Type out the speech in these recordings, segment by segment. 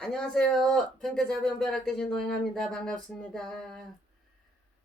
안녕하세요. 평택자변별학 대신 노행합니다. 반갑습니다.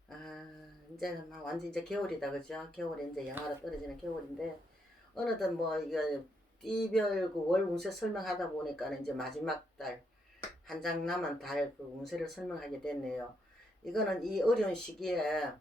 아, 이제 막 완전 이제 겨울이다, 그죠? 겨울이 이제 영하로 떨어지는 겨울인데, 어느덧 뭐, 이거, 띠별 그월 운세 설명하다 보니까 이제 마지막 달, 한 장 남은 달 그 운세를 설명하게 됐네요. 이거는 이 어려운 시기에,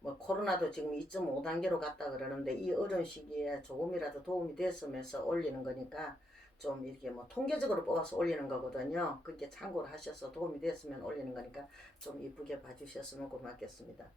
뭐, 코로나도 지금 2.5단계로 갔다 그러는데, 이 어려운 시기에 조금이라도 도움이 됐으면서 올리는 거니까, 좀 이렇게 뭐 통계적으로 뽑아서 올리는 거거든요. 그게 참고를 하셔서 도움이 됐으면 올리는 거니까 좀 이쁘게 봐주셨으면 고맙겠습니다.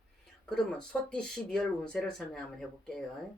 그러면 소띠 12월 운세를 설명 한번 해볼게요.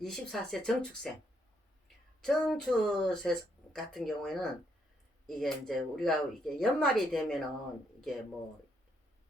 24세 정축생. 정축생 같은 경우에는 이게 이제 우리가 이게 연말이 되면은 이게 뭐,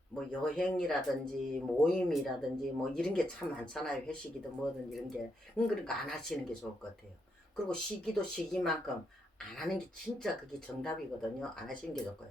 뭐 여행이라든지 모임이라든지 뭐 이런 게 참 많잖아요. 회식이든 뭐든 이런 게. 그러니까 안 하시는 게 좋을 것 같아요. 그리고 시기도 시기만큼 안 하는 게 진짜 그게 정답이거든요. 안 하시는 게 좋고요.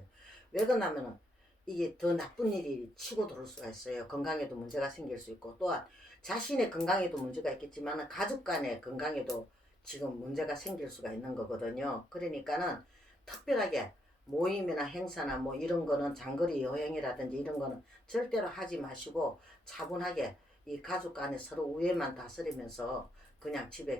왜 그러냐면은 이게 더 나쁜 일이 치고 들어올 수가 있어요. 건강에도 문제가 생길 수 있고 또한 자신의 건강에도 문제가 있겠지만 가족 간의 건강에도 지금 문제가 생길 수가 있는 거거든요. 그러니까는 특별하게 모임이나 행사나 뭐 이런 거는 장거리 여행이라든지 이런 거는 절대로 하지 마시고 차분하게 이 가족 간에 서로 우애만 다스리면서 그냥 집에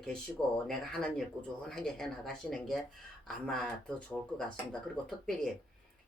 계시고 내가 하는 일 꾸준하게 해 나가시는 게 아마 더 좋을 것 같습니다. 그리고 특별히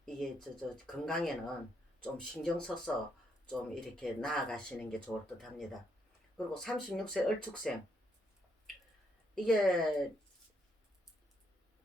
이게 저, 저 건강에는 좀 신경 써서 좀 이렇게 나아가시는 게 좋을 듯 합니다. 그리고 36세 얼축생. 이게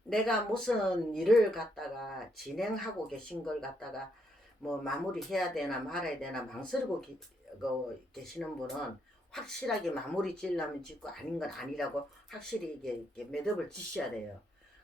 내가 무슨 일을 갖다가 진행하고 계신 걸 갖다가 뭐 마무리해야 되나 말아야 되나 망설이고 기, 그, 계시는 분은 확실하게 마무리 지으려면 짓고 아닌 건 아니라고 확실히 이게, 이게 매듭을 지셔야 돼요.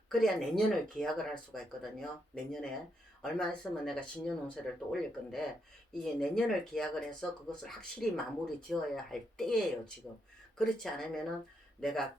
그래야 내년을 계약을 할 수가 있거든요. 내년에 얼마 있으면 내가 신년 운세를 또 올릴 건데 이게 내년을 계약을 해서 그것을 확실히 마무리 지어야 할 때예요 지금. 그렇지 않으면은 내가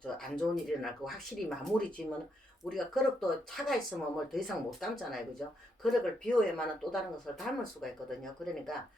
저안 좋은 일이 날거 확실히 마무리 지으면 우리가 그릇도 차가 있으면 뭘 더 이상 못 담잖아요, 그죠? 그릇을 비워야만은 또 다른 것을 담을 수가 있거든요. 그러니까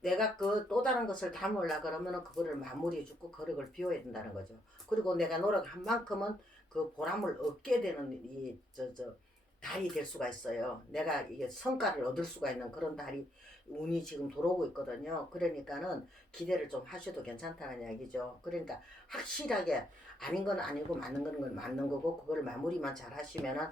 내가 그 또 다른 것을 담으려 그러면은 그거를 마무리해 주고 그릇을 비워야 된다는 거죠. 그리고 내가 노력한 만큼은 그 보람을 얻게 되는 이 저저 달이 될 수가 있어요. 내가 이게 성과를 얻을 수가 있는 그런 달이 운이 지금 들어오고 있거든요. 그러니까는 기대를 좀 하셔도 괜찮다는 이야기죠. 그러니까 확실하게 아닌 건 아니고 맞는 건 맞는 거고 그거를 마무리만 잘 하시면은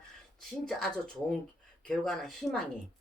진짜 아주 좋은 결과나 희망이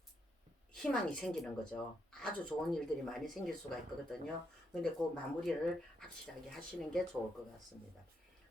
희망이 생기는 거죠. 아주 좋은 일들이 많이 생길 수가 있거든요. 근데 그 마무리를 확실하게 하시는 게 좋을 것 같습니다.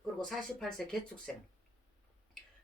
그리고 48세 개축생.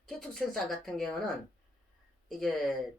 개축생자 같은 경우는 이게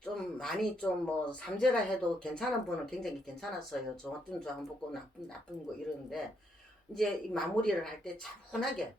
좀 많이 좀 뭐 삼재라 해도 괜찮은 분은 굉장히 괜찮았어요. 좋은 좋은 보고 나쁜 나쁜 거 이러는데 이제 이 마무리를 할 때 차분하게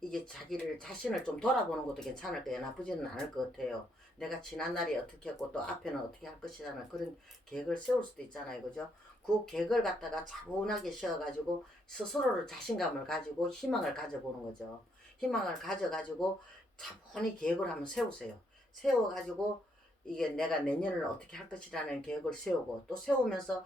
이게 자기를 자신을 좀 돌아보는 것도 괜찮을 거예요. 나쁘지는 않을 것 같아요. 내가 지난 날이 어떻게 했고 또 앞에는 어떻게 할 것이라는 그런 계획을 세울 수도 있잖아요. 그죠? 그 계획을 갖다가 차분하게 쉬어가지고 스스로를 자신감을 가지고 희망을 가져보는 거죠. 희망을 가져가지고 차분히 계획을 한번 세우세요. 세워가지고 이게 내가 내년을 어떻게 할 것이라는 계획을 세우고 또 세우면서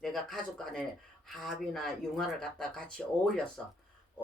내가 가족 간의 합의나 융화를 갖다 같이 어울려서 어,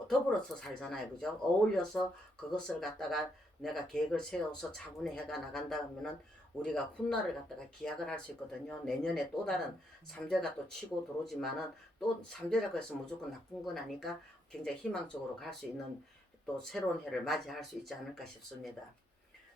더불어서 살잖아요. 그죠? 어울려서 그것을 갖다가 내가 계획을 세워서 차분히 해가 나간다 하면은 우리가 훗날을 갖다가 기약을 할 수 있거든요. 내년에 또 다른 삼재가 또 치고 들어오지만은 또 삼재라고 해서 무조건 나쁜 건 아니까 굉장히 희망적으로 갈 수 있는 또 새로운 해를 맞이할 수 있지 않을까 싶습니다.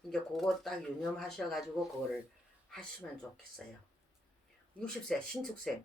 이게 그거 딱 유념하셔가지고 그거를 하시면 좋겠어요. 60세 신축생.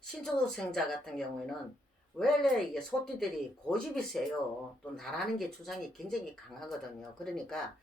신축생자 같은 경우에는 원래 이게 소띠들이 고집이 세요. 또 나라는 게 주장이 굉장히 강하거든요. 그러니까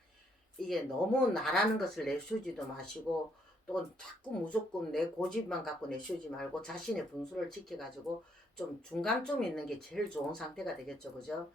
이게 너무 나라는 것을 내쉬지도 마시고 또 자꾸 무조건 내 고집만 갖고 내쉬지 말고 자신의 분수를 지켜가지고 좀 중간점 있는 게 제일 좋은 상태가 되겠죠. 그죠?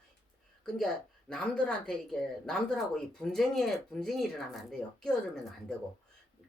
그러니까 남들한테 이게 남들하고 이 분쟁이 분쟁이 일어나면 안 돼요. 끼어들면 안 되고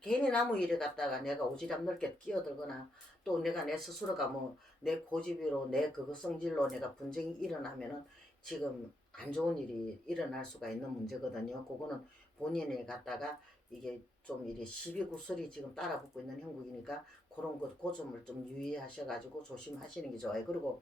괜히 나무 일에 갔다가 내가 오지랖 넓게 끼어들거나 또 내가 내 스스로가 뭐 내 고집으로 내 그거 성질로 내가 분쟁이 일어나면은 지금 안 좋은 일이 일어날 수가 있는 문제거든요. 그거는 본인을 갖다가 이게 좀 이래 시비 구설이 지금 따라붙고 있는 형국이니까 그런 것 고점을 좀 유의하셔가지고 조심하시는 게 좋아요. 그리고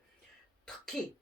특히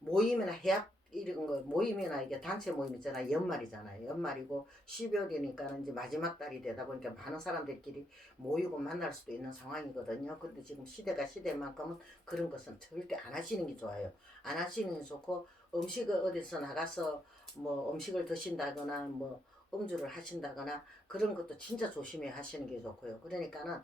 모임이나 해합 이런 거 모임이나 이게 단체 모임 있잖아요. 연말이잖아요. 연말이고 12월이니까는 이제 마지막 달이 되다 보니까 많은 사람들끼리 모이고 만날 수도 있는 상황이거든요. 근데 지금 시대가 시대만큼은 그런 것은 절대 안 하시는 게 좋아요. 안 하시는 게 좋고 음식을 어디서 나가서 뭐 음식을 드신다거나 뭐 음주를 하신다거나 그런 것도 진짜 조심해 하시는 게 좋고요. 그러니까는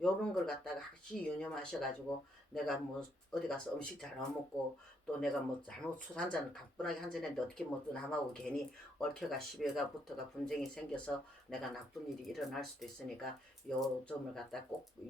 요런 걸 갖다가 확실히 유념하셔가지고 내가 뭐 어디 가서 음식 잘못 먹고 또 내가 뭐 잘못 술 한 잔 가뿐하게 한 잔 했는데 어떻게 뭐또 남하고 괜히 얽혀가 시비가 붙어가 분쟁이 생겨서 내가 나쁜 일이 일어날 수도 있으니까 요 점을 갖다 꼭저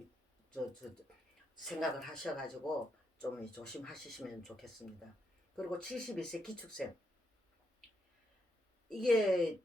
저, 저 생각을 하셔가지고 좀 조심하시면 좋겠습니다. 그리고 72세 기축생 이게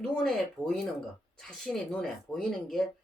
눈에 보이는 거 자신의 눈에 보이는 게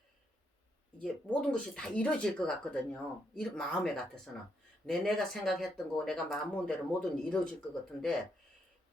이게 모든 것이 다 이루어질 것 같거든요. 이 마음에 같아서는 내 내가 생각했던 거 내가 마음 먹은 대로 모든 이루어질 것 같은데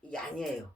이게 아니에요.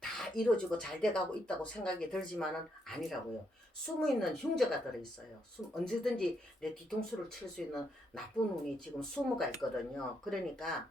다 이루어지고 잘 돼가고 있다고 생각이 들지만은 아니라고요. 숨어 있는 흉제가 들어 있어요. 숨 언제든지 내 뒤통수를 칠 수 있는 나쁜 운이 지금 숨어가 있거든요. 그러니까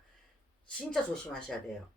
진짜 조심하셔야 돼요.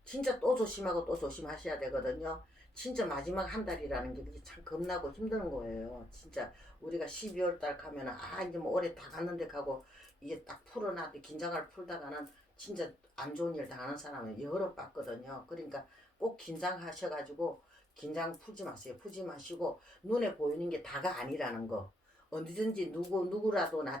진짜 또 조심하고 또 조심하셔야 되거든요. 진짜 마지막 한 달이라는 게 참 겁나고 힘든 거예요. 진짜 우리가 12월 달 가면은 아 이제 뭐 올해 다 갔는데 가고 이게 딱 풀어놨는데 긴장을 풀다가는 진짜 안 좋은 일 당하는 사람은 여러 봤거든요. 그러니까 꼭 긴장하셔가지고 긴장 풀지 마세요. 풀지 마시고 눈에 보이는 게 다가 아니라는 거. 언제든지 누구 누구라도 나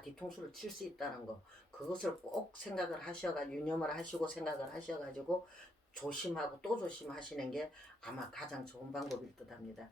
뒤통수를 칠 수 있다는 거. 그것을 꼭 생각을 하셔가 유념을 하시고 생각을 하셔가지고 조심하고 또 조심하시는 게 아마 가장 좋은 방법일 듯 합니다.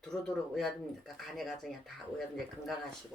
두루두루 의아듭니까? 간의 가정에 다 의아든지 건강하시고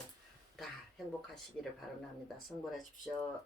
다 행복하시기를 바랍니다. 성불하십시오.